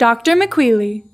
Dr. McWheelie.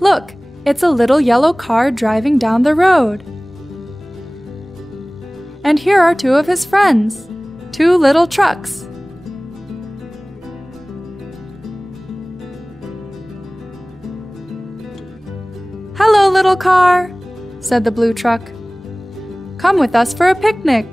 Look, it's a little yellow car driving down the road. And here are two of his friends, two little trucks. Hello, little car, said the blue truck. Come with us for a picnic.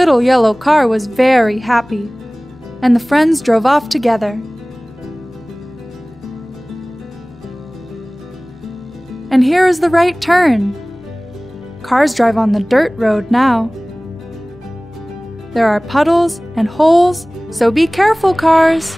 Little yellow car was very happy, and the friends drove off together. And here is the right turn. Cars drive on the dirt road now. There are puddles and holes, so be careful, cars.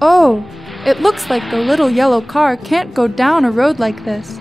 Oh, it looks like the little yellow car can't go down a road like this.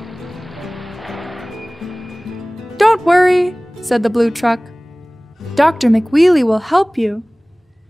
Don't worry, said the blue truck. Dr. McWheelie will help you.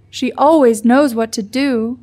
She always knows what to do.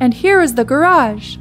And here is the garage.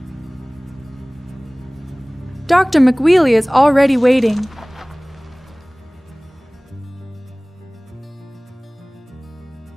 Dr. McWheelie is already waiting.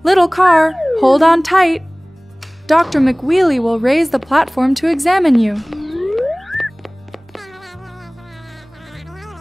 Little car, hold on tight. Dr. McWheelie will raise the platform to examine you.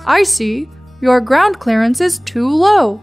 I see. Your ground clearance is too low.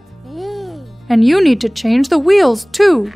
And you need to change the wheels too.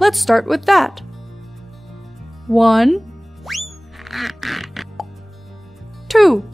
Let's start with that. One, two.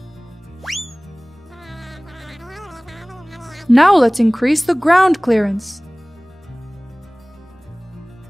Now let's increase the ground clearance.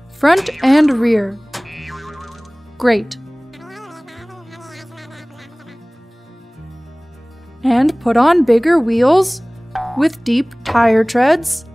Front and rear. Great. And put on bigger wheels with deep tire treads.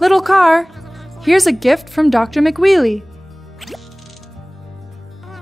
Little car, here's a gift from Dr. McWheelie.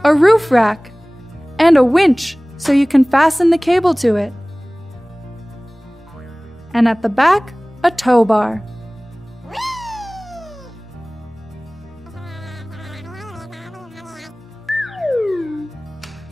A roof rack and a winch so you can fasten the cable to it. And at the back, a tow bar.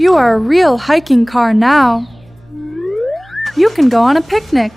You are a real hiking car now. You can go on a picnic.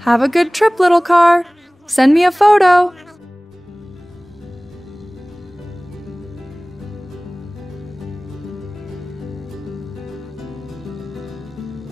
Have a good trip, little car. Send me a photo.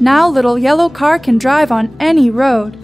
Now little yellow car can drive on any road.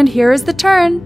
And here is the turn.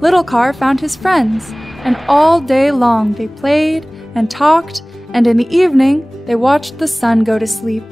Little Car found his friends, and all day long they played and talked, and in the evening they watched the sun go to sleep.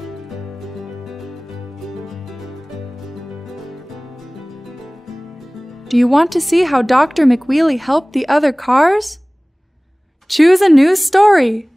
Do you want to see how Dr. McWheelie helped the other cars? Choose a new story.